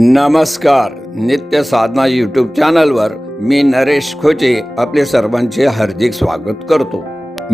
नमस्कार. नित्य साधना यूट्यूब चॅनलवर मी नरेश खोचे आपले सर्वांचे हार्दिक स्वागत करतो.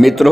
मित्र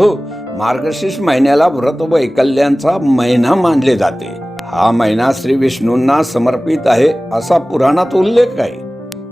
मार्गशीर्ष महिन्याला व्रत वैकल्यांचा महिना मानले जाते. हा महिना श्री विष्णूंना समर्पित आहे असा पुराणात उल्लेख आहे.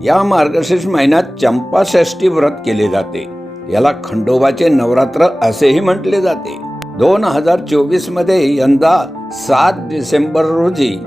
या मार्गशीर्ष महिन्यात चंपा षष्ठी व्रत केले जाते. याला खंडोबाचे नवरात्र असेही म्हटले जाते. दोन हजार चोवीसमध्ये यंदा सात डिसेंबर रोजी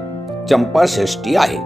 चंपा षष्ठी आहे.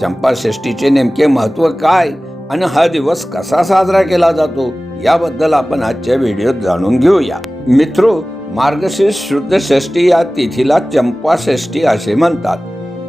चंपा षष्ठीचे नेमके महत्त्व काय आणि हा दिवस कसा साजरा केला जातो याबद्दल आपण आजच्या व्हिडिओत जाणून घेऊया. मित्रो मार्गशीर्ष शुद्ध षष्ठी या तिथीला चंपा षष्ठी असे म्हणतात.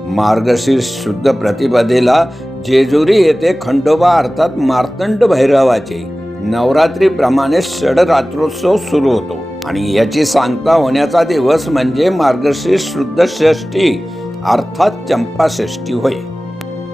मार्गशीर्ष शुद्ध प्रतिपदेला जेजुरी येथे खंडोबा अर्थात मार्तंड भैरवाचे नवरात्रीप्रमाणे षडरात्रोत्सव सुरू होतो. आणि याची सांगता होण्याचा दिवस म्हणजे मार्गशीर्ष शुद्ध षष्ठी. अर्थात चंपा षष्ठी होय.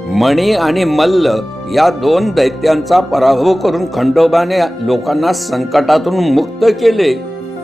मणी आणि मल्ल या दोन दैत्यांचा पराभव करून खंडोबाने लोकांना संकटातून मुक्त केले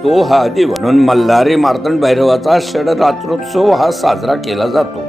तो हा दिवस म्हणून मल्हारी मार्तंड भैरवाचा षडरात्रोत्सव हा साजरा केला जातो.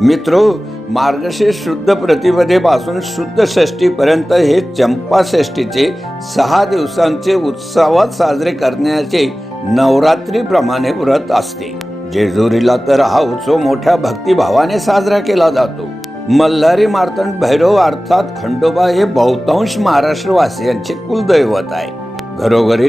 मित्रो मार्गशीर्ष शुद्ध प्रतिपदेपासून शुद्ध षष्ठी पर्यंत हे चंपा षष्ठीचे सहा दिवसांचे उत्सवात साजरे करण्याचे नवरात्रीप्रमाणे व्रत असते. जेजुरीला तर हा उत्सव मोठ्या भक्तिभावाने साजरा केला जातो. मल्हारी मार्तंड भैरव अर्थात खंडोबा हे बहुतांश महाराष्ट्रवासियांचे कुलदैवत आहे. घरोघरी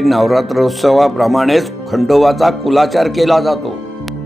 नवरात्रोत्सवाप्रमाणेच खंडोबाचा कुलाचार केला जातो.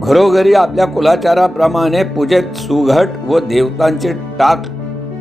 घरोघरी आपल्या कुलाचाराप्रमाणे पूजेत सुघट व देवतांचे टाक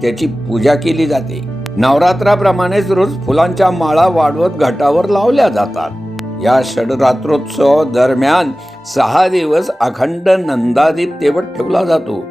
त्याची पूजा केली जाते. नवरात्राप्रमाणेच रोज फुलांच्या माळा वाढवत घटावर लावल्या जातात. या षडरात्रोत्सव दरम्यान सहा दिवस अखंड नंदादीप तेवट ठेवला जातो.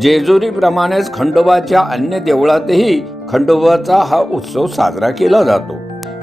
जेजुरीप्रमाणेच खंडोबाच्या अन्य देवळातही खंडोबाचा हा उत्सव साजरा केला जातो.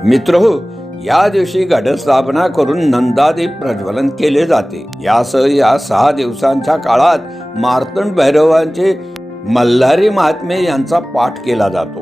मित्र या दिवशी घटस्थापना करून नंदादीप प्रज्वलन केले जाते. यासह या सहा दिवसांच्या काळात मार्तंड भैरवांचे मल्हारी महात्मे यांचा पाठ केला जातो.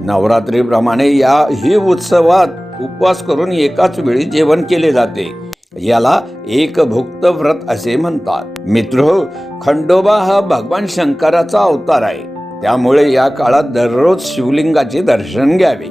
नवरात्रीप्रमाणे या ही उत्सवात उपवास करून एकाच वेळी जेवण केले जाते. याला एक भुक्त व्रत असे म्हणतात. मित्र खंडोबा हा भगवान शंकराचा अवतार आहे. त्यामुळे या काळात दररोज शिवलिंगाचे दर्शन घ्यावे.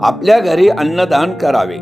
आपल्या घरी अन्नदान करावे.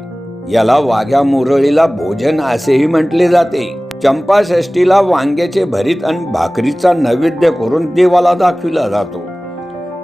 याला वाघ्या मुरळीला भोजन असेही म्हटले जाते. चंपाषष्टीला वांग्याचे भरीत आणि भाकरीचा नैवेद्य करून देवाला दाखविला जातो.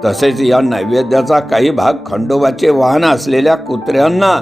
तसेच या नैवेद्याचा काही भाग खंडोबाचे वाहन असलेल्या कुत्र्यांना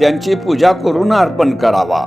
त्यांची पूजा करून अर्पण करावा.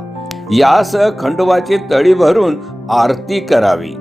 यासह खंडोबाची तळी भरून आरती करावी.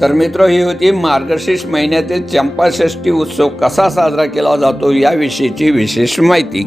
तर मित्र ही होती मार्गशीर्ष महिन्यातील चंपाषष्ठी उत्सव कसा साजरा केला जातो याविषयीची विशेष माहिती.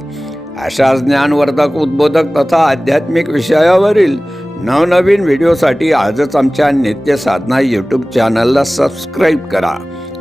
अशा ज्ञानवर्धक उद्बोधक तथा आध्यात्मिक विषयावरील नवनवीन व्हिडिओसाठी आजच आमच्या नित्य साधना यूट्यूब चॅनलला सबस्क्राईब करा.